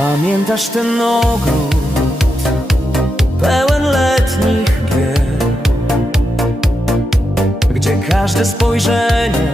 Pamiętasz ten ogród? Pełen letnich gier, gdzie każde spojrzenie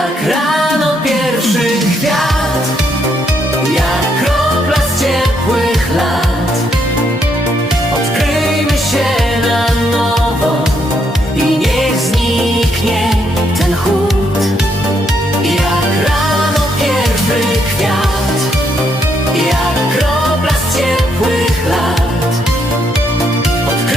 Jak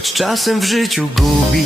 Choć czasem w życiu gubi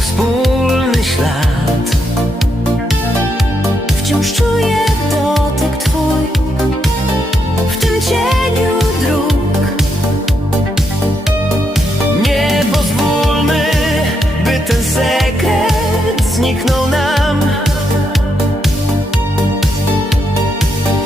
wspólny ślad, Wciąż czuję dotyk twój w tym cieniu dróg. nie pozwólmy, by ten sekret zniknął nam.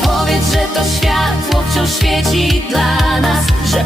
Powiedz, że to światło wciąż świeci dla nas, że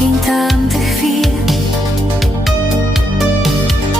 ogień tamtych chwil.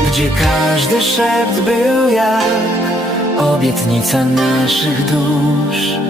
Gdzie każdy szept był jak obietnica naszych dusz.